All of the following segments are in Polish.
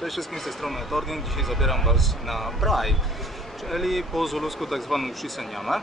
Cześć wszystkim z tej strony Tordin. Dzisiaj zabieram Was na Braj, czyli po zulusku tak zwaną shisenyamę.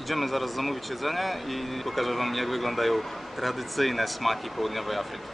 Idziemy zaraz zamówić jedzenie i pokażę Wam jak wyglądają tradycyjne smaki południowej Afryki.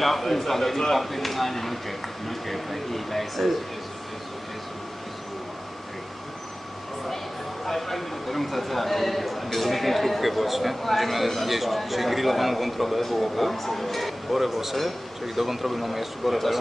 Là, Bierzemy wątróbkę właśnie. Będziemy jeść dzisiaj grillowaną wątrobę wołową. Borę włosy, czyli do wątroby mamy jeszcze borę włosy.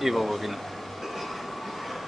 I wołowiny.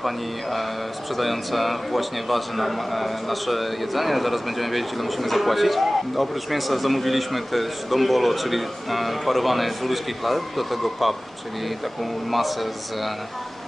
Pani e, sprzedająca właśnie waży nam e, nasze jedzenie, zaraz będziemy wiedzieć ile musimy zapłacić. Oprócz mięsa zamówiliśmy też dombolo, czyli e, parowany zuluski chleb, do tego pap, czyli taką masę z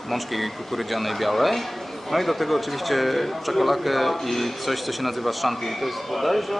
mączki kukurydzianej białej. No i do tego oczywiście czekolakę i coś co się nazywa shanti. To jest bodajże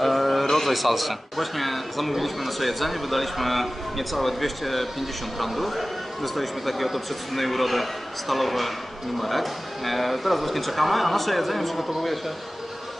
e, rodzaj salsy. Właśnie zamówiliśmy nasze jedzenie, wydaliśmy niecałe 250 randów. Dostaliśmy taki oto przedstawnej urody stalowy numerek. E, teraz właśnie czekamy, a nasze jedzenie przygotowuje się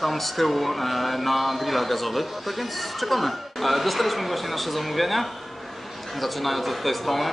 tam z tyłu e, na grillach gazowych. Tak więc czekamy. Dostaliśmy właśnie nasze zamówienie. Zaczynając od tej strony,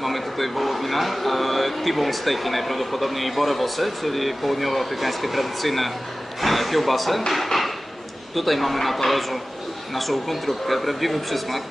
mamy tutaj wołowinę, e, T-bone steaki najprawdopodobniej i borewosy, czyli południowoafrykańskie tradycyjne e, kiełbasy. Tutaj mamy na talerzu naszą wątróbkę, prawdziwy przysmak.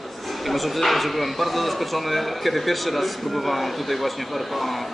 I muszę przyznać, że byłem bardzo zaskoczony, kiedy pierwszy raz spróbowałem tutaj właśnie w RPA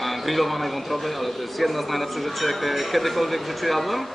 e, grillowanej wątroby, ale to jest jedna z najlepszych rzeczy, jakie kiedykolwiek w życiu jadłem.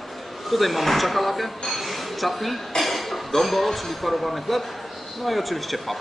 Tutaj mamy czakalakę, chutney, dombo, czyli parowany chleb, no i oczywiście pap.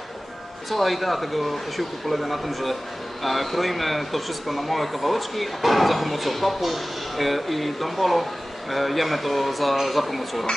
Cała idea tego posiłku polega na tym, że e, kroimy to wszystko na małe kawałeczki, a potem za pomocą papu e, i dombolo e, jemy to za, za pomocą rąk.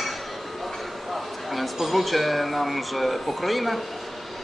Więc pozwólcie nam, że pokroimy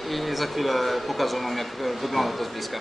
i za chwilę pokażę Wam jak wygląda to z bliska.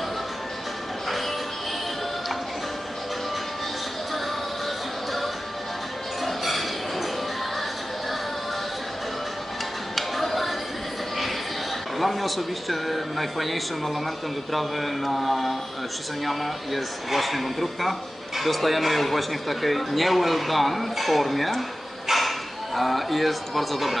Dla mnie osobiście najfajniejszym elementem wyprawy na e, Shisenyama jest właśnie wątróbka. Dostajemy ją właśnie w takiej nie well done formie e, i jest bardzo dobra.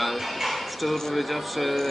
Szczerze powiedziawszy,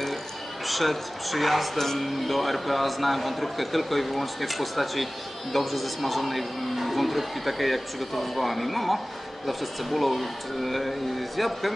przed przyjazdem do RPA znałem wątróbkę tylko i wyłącznie w postaci dobrze zesmażonej mm, wątróbki, takiej jak przygotowywała mi mama, zawsze z cebulą czy- i z jabłkiem.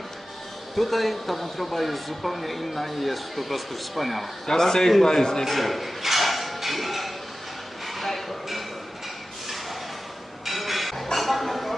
Tutaj ta wątroba jest zupełnie inna i jest po prostu wspaniała. It once, next time.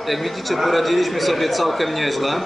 Jak widzicie, poradziliśmy sobie całkiem nieźle. E,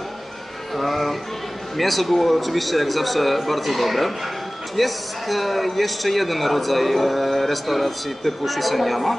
Mięso było oczywiście jak zawsze bardzo dobre. Jest e, jeszcze jeden rodzaj e, restauracji typu Shisenyama.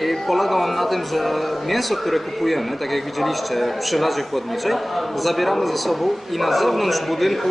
I polega on na tym, że mięso, które kupujemy, tak jak widzieliście przy ladzie chłodniczej, zabieramy ze sobą i na zewnątrz budynku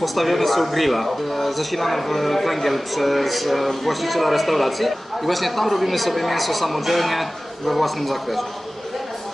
postawione są grille, e, zasilane w węgiel przez e, właściciela restauracji. I właśnie tam robimy sobie mięso samodzielnie we własnym zakresie.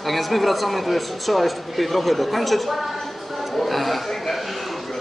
Tak więc my wracamy, tu jeszcze trzeba jeszcze tutaj trochę dokończyć. E,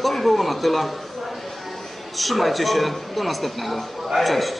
to by było na tyle. Trzymajcie się, do następnego. Cześć.